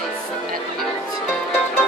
life you.